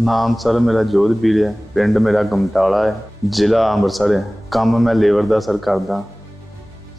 ਨਾਮ ਸਰ ਮੇਰਾ ਜੋਧਬੀਰ ਹੈ, ਪਿੰਡ ਮੇਰਾ ਗਮਟਾਲਾ ਹੈ, ਜ਼ਿਲ੍ਹਾ ਅੰਮ੍ਰਿਤਸਰ ਹੈ। ਕੰਮ ਮੈਂ ਲੇਬਰ ਦਾ ਸਰ ਕਰਦਾ।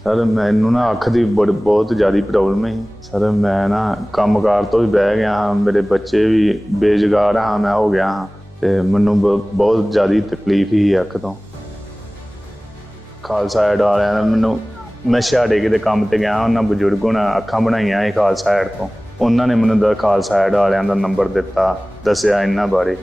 ਸਰ ਮੈਨੂੰ ਨਾ ਅੱਖ ਦੀ ਬੜ- ਬਹੁਤ ਜ਼ਿਆਦਾ ਪ੍ਰੋਬਲਮ ਹੈ ਸਰ ਮੈਂ ਨਾ ਕੰਮਕਾਰ ਤੋਂ ਵੀ ਬਹਿ ਗਿਆ ਹਾਂ, ਮੇਰੇ ਬੱਚੇ ਵੀ ਬੇਜਗਾਰ ਹਾਂ, ਮੈਂ ਹੋ ਗਿਆ ਹਾਂ। ਤੇ ਮੈਨੂੰ ਬ- ਬਹੁਤ ਜ਼ਿਆਦਾ ਤਕਲੀਫ ਹੀ ਅੱਖ ਤੋਂ। ਖਾਲਸਾ ਐਡ ਵਾਲਿਆਂ ਨੇ ਮੈਨੂੰ, ਮੈਂ ਛਾੜੇ ਕਿਤੇ ਕੰਮ ਤੇ ਗਿਆ, ਉਹਨਾਂ ਬਜ਼ੁਰਗ ਨੇ ਅੱਖਾਂ ਬਣਾਈਆਂ ਸੀ ਖਾਲਸਾ ਐਡ ਤੋਂ। ਉਹਨਾਂ ਨੇ ਮੈਨੂੰ ਦਾ ਖਾਲਸਾ ਐਡ ਵਾਲਿਆਂ ਦਾ ਨੰਬਰ ਦਿੱਤਾ, ਦੱਸਿਆ ਇਹਨਾਂ ਬਾਰੇ।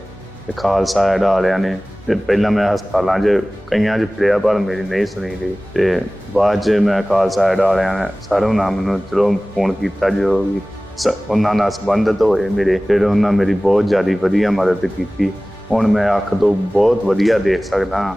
ਤੇ ਖਾਲਸਾ ਐਡ ਵਾਲਿਆਂ ਨੇ, ਤੇ ਪਹਿਲਾਂ ਮੈਂ ਹਸਪਤਾਲਾਂ 'ਚ, ਕਈਆਂ 'ਚ ਫਿਰਿਆ, ਪਰ ਮੇਰੀ ਨਹੀਂ ਸੁਣੀ ਗਈ। ਤੇ ਬਾਅਦ 'ਚ ਮੈਂ ਖਾਲਸਾ ਐਡ ਵਾਲਿਆਂ ਨੇ ਸਾਰਿਆਂ ਨਾਲ ਮੈਨੂੰ ਚਲੋ ਫੋਨ ਕੀਤਾ ਜੋ ਵੀ ਸ- ਉਹਨਾਂ ਨਾਲ ਸੰਬੰਧਿਤ ਹੋਏ ਮੇਰੇ, ਫਿਰ ਉਹਨਾਂ ਮੇਰੀ ਬਹੁਤ ਜ਼ਿਆਦਾ ਵਧੀਆ ਮਦਦ ਕੀਤੀ। ਹੁਣ ਮੈਂ ਅੱਖ ਤੋਂ ਬਹੁਤ ਵਧੀਆ ਦੇਖ ਸਕਦਾ ਹਾਂ।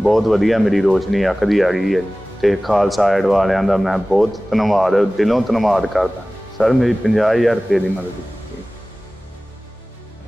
ਬਹੁਤ ਵਧੀਆ ਮੇਰੀ ਰੋਸ਼ਨੀ ਅੱਖ ਦੀ ਆ ਗਈ ਹੈ ਜੀ। ਤੇ ਖਾਲਸਾ ਐਡ ਵਾਲਿਆਂ ਦਾ ਮੈਂ ਬਹੁਤ ਧੰਨਵਾਦ, ਦਿਲੋਂ ਧੰਨਵਾਦ ਕਰਦਾ। ਸਰ, ਮੇਰੀ 50000 ਰੁਪਏ ਦੀ ਮਦਦ ਕੀਤੀ।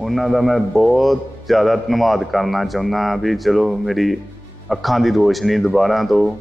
ਉਹਨਾਂ ਦਾ ਮੈਂ ਬਹੁਤ ਜ਼ਿਆਦਾ ਧੰਨਵਾਦ ਕਰਨਾ ਚਾਹੁੰਦਾ ਵੀ ਚਲੋ ਮੇਰੀ ਅੱਖਾਂ ਦੀ ਰੋਸ਼ਨੀ ਦੁਬਾਰਾ ਤੋਂ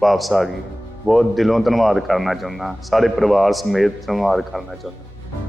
ਵਾਪਸ ਆ ਗਈ। ਬਹੁਤ ਦਿਲੋਂ ਧੰਨਵਾਦ ਕਰਨਾ ਚਾਹੁੰਦਾ, ਸਾਰੇ ਪਰਿਵਾਰ ਸਮੇਤ ਧੰਨਵਾਦ ਕਰਨਾ ਚਾਹੁੰਦਾ।